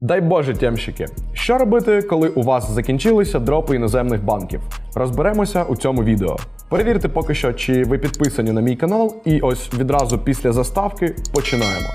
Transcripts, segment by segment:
Дай Боже, тємщики! Що робити, коли у вас закінчилися дропи іноземних банків? Розберемося у цьому відео. Перевірте поки що, чи ви підписані на мій канал, і ось відразу після заставки починаємо.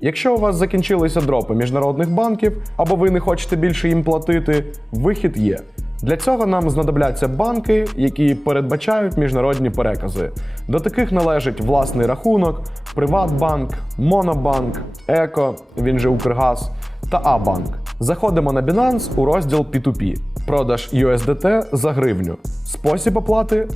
Якщо у вас закінчилися дропи міжнародних банків, або ви не хочете більше їм платити, вихід є. Для цього нам знадобляться банки, які передбачають міжнародні перекази. До таких належить власний рахунок, Приватбанк, Монобанк, Еко, він же Укргаз та А-банк. Заходимо на Binance у розділ P2P. Продаж USDT за гривню. Спосіб оплати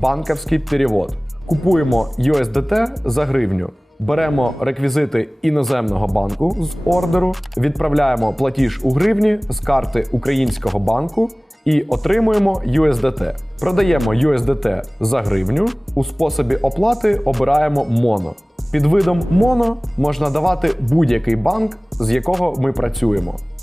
банківський перевод. Купуємо USDT за гривню. Беремо реквізити іноземного банку з ордеру, відправляємо платіж у гривні з карти українського банку і отримуємо USDT. Продаємо USDT за гривню. У способі оплати обираємо моно. Під видом моно можна давати будь-який банк, з якого ми працюємо.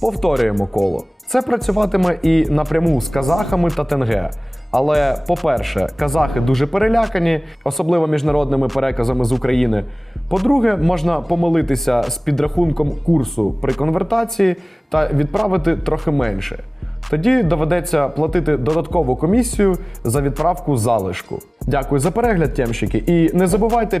Повторюємо коло. Це працюватиме і напряму з казахами та тенге. Але, по-перше, казахи дуже перелякані, особливо міжнародними переказами з України. По-друге, можна помилитися з підрахунком курсу при конвертації та відправити трохи менше. Тоді доведеться платити додаткову комісію за відправку залишку. Дякую за перегляд, тємщики, і не забувайте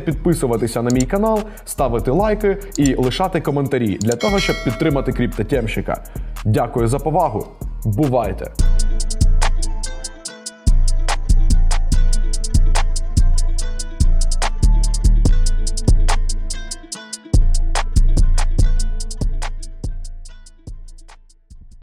підписуватися на мій канал, ставити лайки і лишати коментарі для того, щоб підтримати криптотємщика. Дякую за повагу. Бувайте!